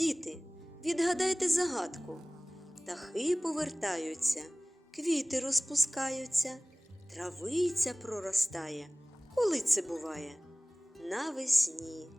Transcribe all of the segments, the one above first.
Діти, відгадайте загадку. Птахи повертаються, квіти розпускаються, травиця проростає. Коли це буває? Навесні.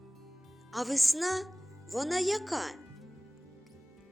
А весна вона яка?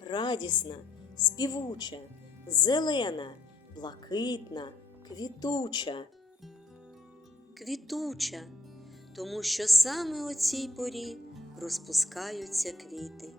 Радісна, співуча, зелена, блакитна, квітуча. Квітуча, тому що саме о цій порі розпускаються квіти.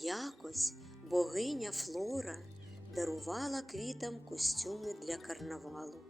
Якось богиня Флора дарувала квітам костюми для карнавалу.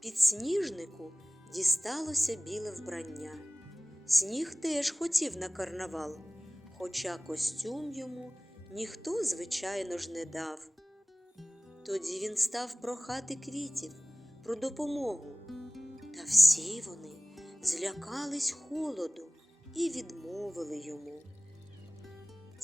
Підсніжнику дісталося біле вбрання. Сніг теж хотів на карнавал, хоча костюм йому ніхто, звичайно ж, не дав. Тоді він став прохати квітів про допомогу. Та всі вони злякались холоду і відмовили йому.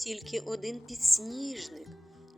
Тільки один підсніжник,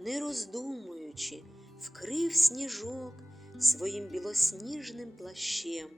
не роздумуючи, вкрив сніжок своїм білосніжним плащем.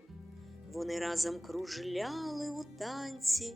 Вони разом кружляли у танці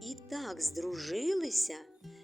і так здружилися,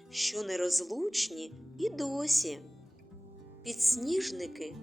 що нерозлучні і досі. Підсніжники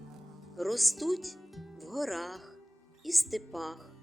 ростуть в горах і степах.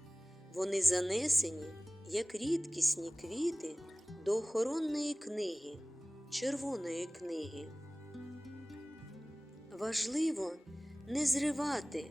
Вони занесені, як рідкісні квіти, до охоронної книги, червоної книги. Важливо не зривати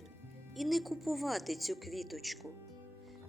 і не купувати цю квіточку.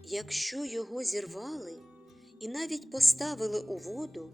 Якщо його зірвали і навіть поставили у воду,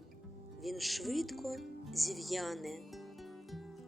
він швидко зів'яне.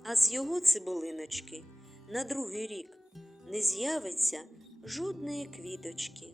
А з його цибулиночки на другий рік не з'явиться жодної квіточки,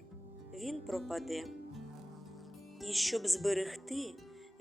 він пропаде. І щоб зберегти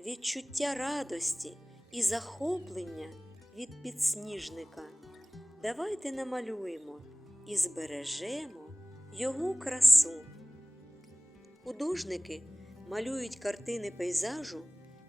відчуття радості і захоплення від підсніжника, давайте намалюємо і збережемо його красу. Художники малюють картини пейзажу,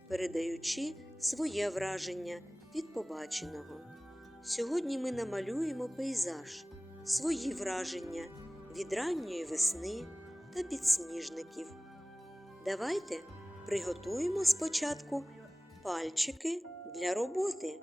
передаючи своє враження від побаченого. Сьогодні ми намалюємо пейзаж, свої враження від ранньої весни та підсніжників. Давайте приготуємо спочатку пальчики для роботи.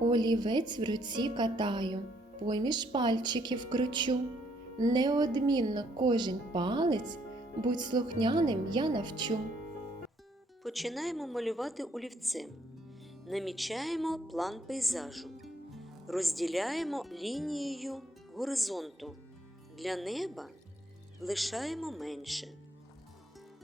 Олівець в руці катаю, поміж пальчиків кручу. Неодмінно кожен палець, будь слухняним я навчу. Починаємо малювати олівцем. Намічаємо план пейзажу. Розділяємо лінією горизонту. Для неба лишаємо менше.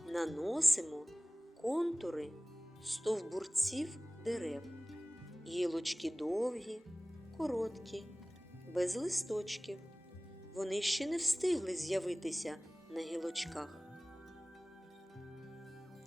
Наносимо контури стовбурців дерев. Гілочки довгі, короткі, без листочків. Вони ще не встигли з'явитися на гілочках.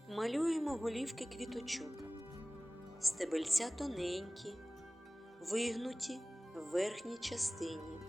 Малюємо голівки квіточок. Стебельця тоненькі, вигнуті в верхній частині.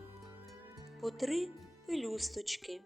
По три пелюсточки.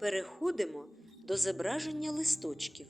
Переходимо до зображення листочків.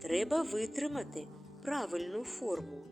Треба витримати правильну форму.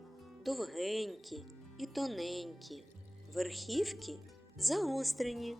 Довгенькі і тоненькі. Верхівки загострені.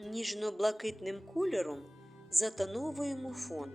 Ніжно-блакитним кольором затоновуємо фон.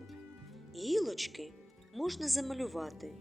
Гілочки можна замалювати.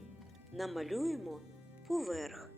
Намалюємо поверх.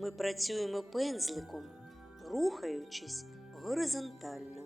Ми працюємо пензликом, рухаючись горизонтально.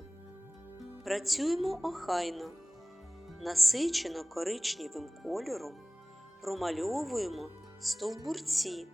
Працюємо охайно, насичено коричневим кольором, промальовуємо стовбурці.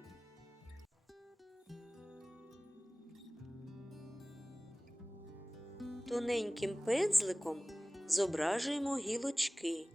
Тоненьким пензликом зображуємо гілочки,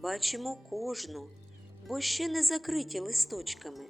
бачимо кожну, бо ще не закриті листочками.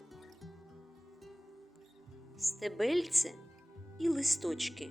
Стебельце і листочки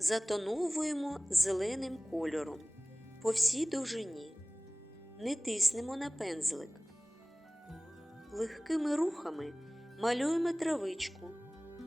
затоновуємо зеленим кольором по всій довжині, не тиснемо на пензлик. Легкими рухами малюємо травичку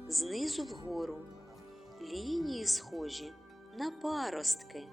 знизу вгору, лінії схожі на паростки.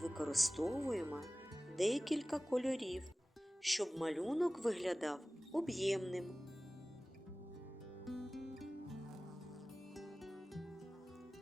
Використовуємо декілька кольорів, щоб малюнок виглядав об'ємним.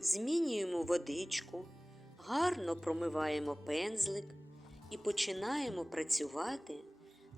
Змінюємо водичку, гарно промиваємо пензлик і починаємо працювати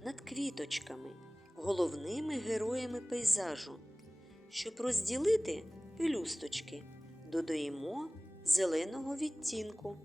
над квіточками, головними героями пейзажу. Щоб розділити пелюсточки, додаємо зеленого відтінку.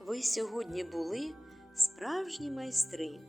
Ви сьогодні були справжні майстри,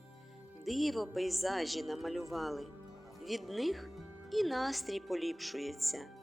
диво пейзажі намалювали. Від них і настрій поліпшується.